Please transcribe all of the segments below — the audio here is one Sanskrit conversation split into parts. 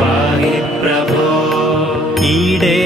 पाहि प्रभो ईडे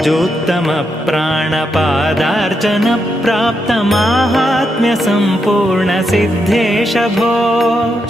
ऋजोत्तमप्राणपादार्चनप्राप्तमाहात्म्यसम्पूर्णसिद्धेश भो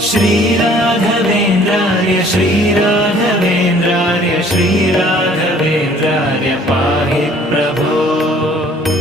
श्रीराघवेन्द्राय श्रीराघवेन्द्राय श्रीराघवेन्द्राय पाहि प्रभो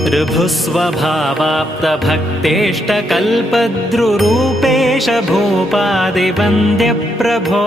ऋभुस्वभावाप्तभक्तेष्टकल्पद्रुरूपेश भूपादिवन्द्यप्रभो।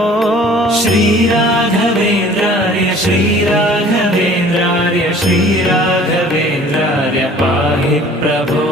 श्रीराघवेन्द्राय श्रीराघवेन्द्राय श्रीराघवेन्द्राय पाहि प्रभो।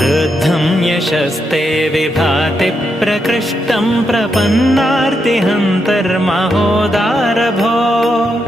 रुद्धं यशस्ते विभाति प्रकृष्टं प्रपन्नार्तिहन्तर्महोदारभो।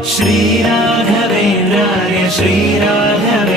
श्रीराघवेन्द्राय श्रीराघवेन्द्राय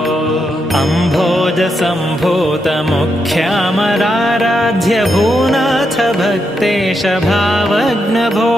अम्भोजसम्भूतमुख्यामराराध्य भूनाथ भक्तेश भावग्नभो।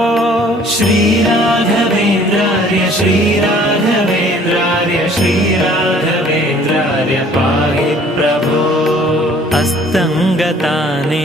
श्रीराघवेन्द्राय श्रीराघवेन्द्राय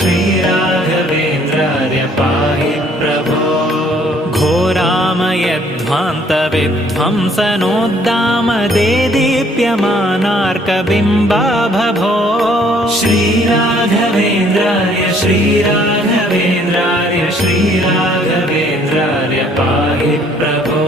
श्रीराघवेन्द्रार्य पाहि प्रभो। घोरामयध्वान्तविध्वंसनोद्दामदेदीप्यमानार्कबिम्बाभभो श्रीराघवेन्द्रार्य श्रीराघवेन्द्रार्य श्रीराघवेन्द्रार्य पाहि प्रभो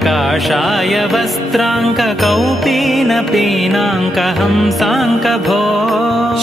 गणत्कारदण्डाङ्ककाषाय वस्त्राङ्ककौपीनपीनाङ्कहंसाङ्कभो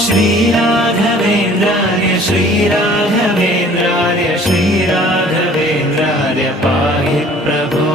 श्रीराघवेन्द्रार्य श्रीराघवेन्द्रार्य श्रीराघवेन्द्रार्य पाहि प्रभो।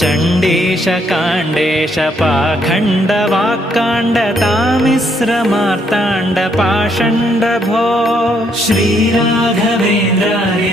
चण्डीशकाण्डेश पाखण्डवाक्काण्डतामिश्रमार्ताण्डपाषण्डभो श्रीराघवेन्द्रार्य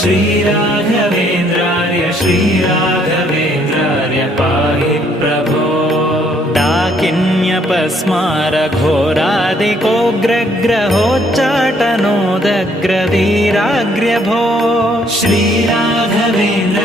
श्रीराघवेन्द्रार्य श्रीराघवेन्द्रार्य पाहि प्रभो। डाकिन्यपस्मारघोरादिकोग्रग्रहोच्चाटनोदग्रवीराग्र्यभो। श्रीराघवेन्द्रार्य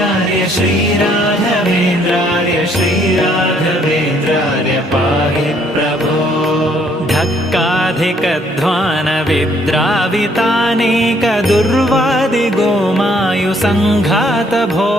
धक्काधिकध्वानविद्रावितानेकदुर्वादिगोमायुसङ्घातभो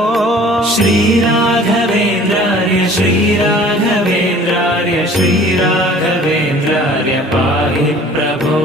श्रीराघवेन्द्रार्य श्रीराघवेन्द्रार्य श्रीराघवेन्द्रार्य पाहि प्रभो।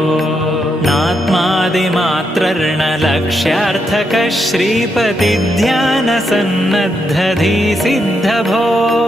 नात्मादिमात्रर्णलक्ष्यार्थकः श्रीपतिध्यानसन्नद्धधीसिद्धभो